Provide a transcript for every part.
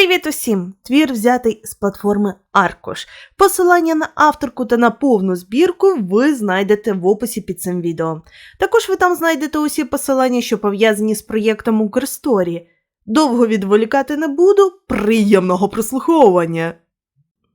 Привіт усім! Твір взятий з платформи Аркош. Посилання на авторку та на повну збірку ви знайдете в описі під цим відео. Також ви там знайдете усі посилання, що пов'язані з проєктом Укрсторі. Довго відволікати не буду. Приємного прослуховування.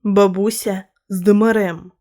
Бабуся з димарем.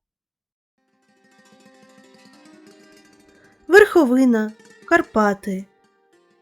Верховина, Карпати.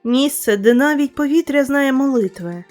Місце, де навіть повітря знає молитви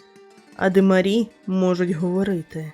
а димарі можуть говорити.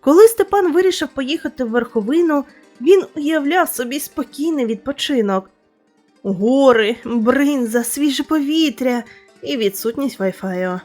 Коли Степан вирішив поїхати в верховину, він уявляв собі спокійний відпочинок. Гори, бринза, свіже повітря і відсутність вайфаю.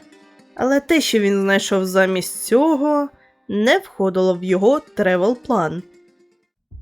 Але те, що він знайшов замість цього, не входило в його тревел план.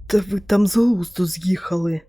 Та ви там з глузду з'їхали.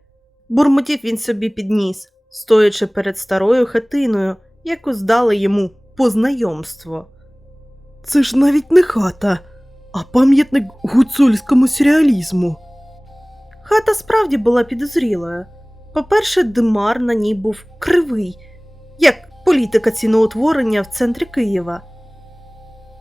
бурмотів він собі підніс, стоячи перед старою хатиною, яку здали йому по знайомству. Це ж навіть не хата, а пам'ятник гуцульському сюрреалізму. Хата справді була підозрілою. По-перше, димар на ній був кривий, як політика ціноутворення в центрі Києва.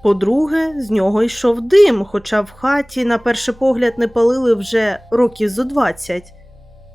По-друге, з нього йшов дим, хоча в хаті, на перший погляд, не палили вже років зо двадцять.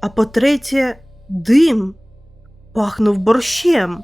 А по-третє, дим пахнув борщем.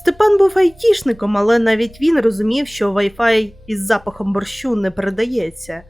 Степан був айтішником, але навіть він розумів, що Wi-Fi із запахом борщу не передається.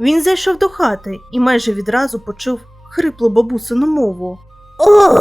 Він зайшов до хати і майже відразу почув хриплу бабусину мову. О,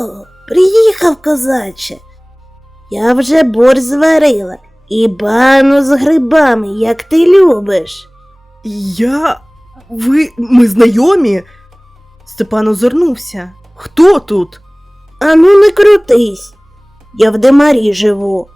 приїхав, козаче. Я вже борщ зварила і бану з грибами, як ти любиш. Я. Ви. ми знайомі? Степан озирнувся. Хто тут? Ану не крутись. Я в Демарі живу.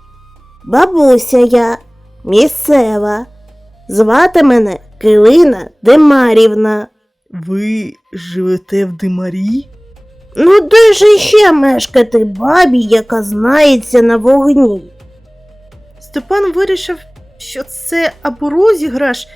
Бабуся я, місцева. Звати мене Килина Демарівна. Ви живете в димарі? Ну де ж іще мешкати бабі, яка знається на вогні? Степан вирішив, що це або розіграш,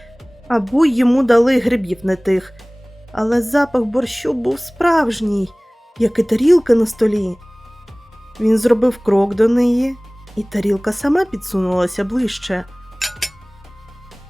або йому дали грибів не тих. Але запах борщу був справжній, як і тарілка на столі. Він зробив крок до неї, і тарілка сама підсунулася ближче.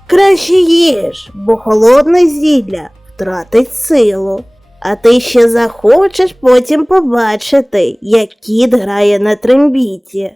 Краще їж, бо холодне зілля втратить силу. А ти ще захочеш потім побачити, як кіт грає на трембіті.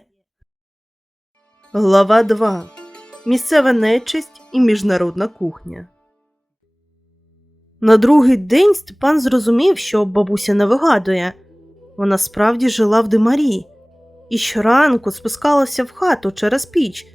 Глава 2. Місцева нечисть і міжнародна кухня. На другий день Степан зрозумів, що бабуся не вигадує. Вона справді жила в димарі і щоранку спускалася в хату через піч,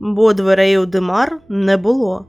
бо дверей у димар не було.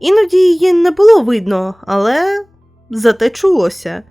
Іноді її не було видно, але зате чулося.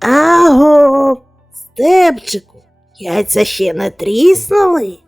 Аго, степчику, яйця ще не тріснули.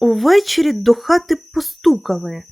Увечері до хати постукали.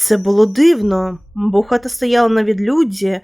Це було дивно, бо хата стояла на відлюдді,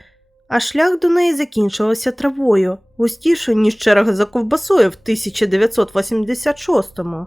а шлях до неї закінчувався травою, густішою, ніж черга за ковбасою в 1986-му.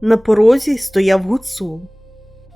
На порозі стояв гуцул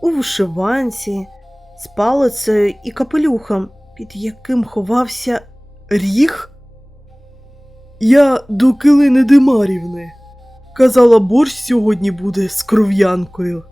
у вишиванці, з палицею і капелюхом, під яким ховався ріг. Я до Килини Димарівни. Казала, борщ сьогодні буде з кров'янкою.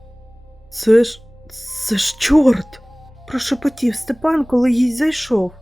Це ж це ж чорт. прошепотів Степан, коли їй зайшов.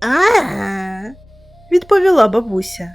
Ага, Відповіла бабуся.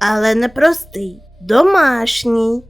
але не простий, домашній.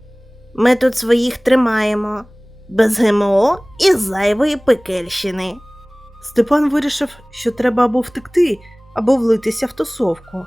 Ми тут своїх тримаємо, без ГМО і зайвої пекельщини. Степан вирішив, що треба або втекти, або влитися в тусовку.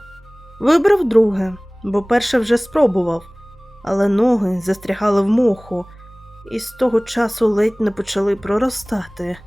Вибрав друге, бо перше вже спробував, але ноги застрягали в моху, і з того часу ледь не почали проростати.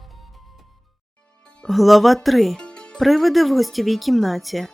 Глава 3. Привиди в гостєвій кімнаті.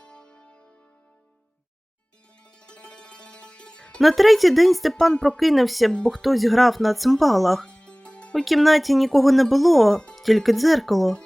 На третій день Степан прокинувся, бо хтось грав на цимбалах. У кімнаті нікого не було, тільки дзеркало,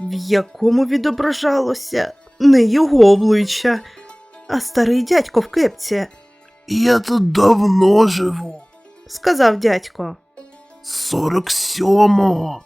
в якому відображалося не його обличчя, а старий дядько в кепці, Я тут давно живу. сказав дядько. З 47-го.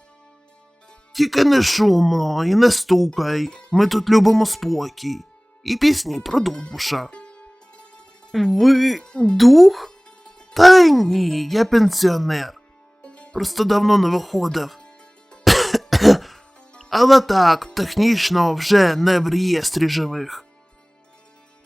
Тільки не шумно і не стукай. Ми тут любимо спокій. І пісні про Довбуша. Ви дух? Та ні, я пенсіонер. Просто давно не виходив. Але так, технічно вже не в реєстрі живих.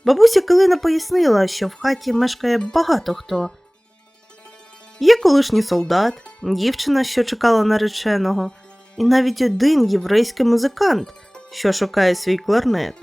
Бабуся Килина пояснила, що в хаті мешкає багато хто. Є колишній солдат, дівчина, що чекала нареченого, і навіть один єврейський музикант, що шукає свій кларнет.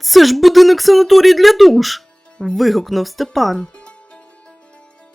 Це ж будинок санаторій для душ. вигукнув Степан.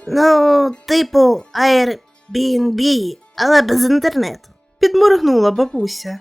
Ну, типу Airbnb, але без інтернету. Підморгнула бабуся.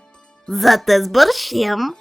Зате з борщем.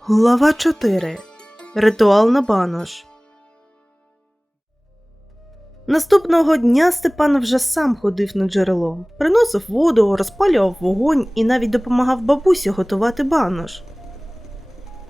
Глава 4. Ритуал на банош. Наступного дня Степан вже сам ходив на джерело, приносив воду, розпалював вогонь і навіть допомагав бабусі готувати банош.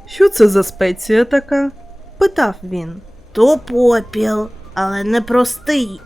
Що це за спеція така? питав він. То попіл, але не простий.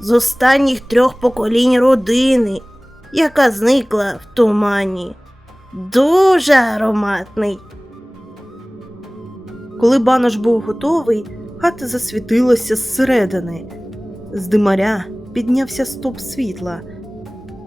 З останніх трьох поколінь родини, яка зникла в тумані. Дуже ароматний. Коли банош був готовий, хата засвітилася зсередини. З димаря піднявся стоп світла,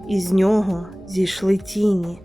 і з нього зійшли тіні,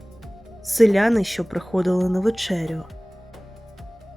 селяни, що приходили на вечерю.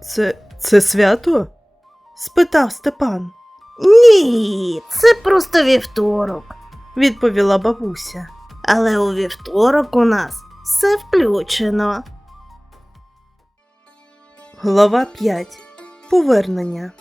Це це свято? спитав Степан, Ні, це просто вівторок. відповіла бабуся. Але у вівторок у нас все включено. Глава 5. Повернення.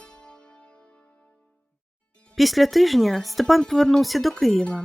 Після тижня Степан повернувся до Києва,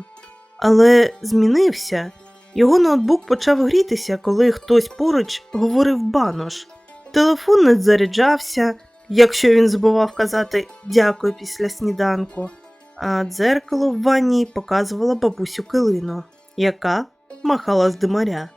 але змінився. Його ноутбук почав грітися, коли хтось поруч говорив банош. Телефон не заряджався, якщо він забував казати дякую після сніданку, а дзеркало в ванні показувало бабусю Килину, яка махала з димаря.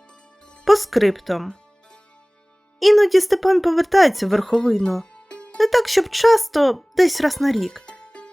По скриптам. Іноді Степан повертається в верховину. Не так, щоб часто, десь раз на рік,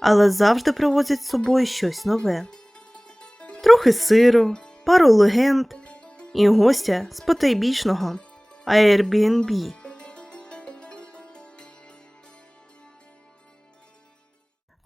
але завжди привозять з собою щось нове. Трохи сиру, пару легенд і гостя з потайбічного Airbnb.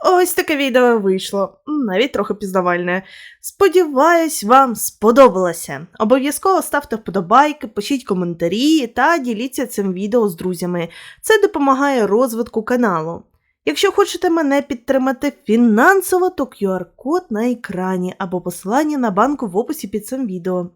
Ось таке відео вийшло, навіть трохи пізнавальне. Сподіваюсь, вам сподобалося. Обов'язково ставте вподобайки, пишіть коментарі та діліться цим відео з друзями. Це допомагає розвитку каналу. Якщо хочете мене підтримати фінансово, то QR-код на екрані або посилання на банку в описі під цим відео.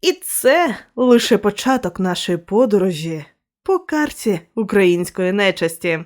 І це лише початок нашої подорожі по карті української нечасті.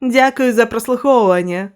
Дякую за прослуховування.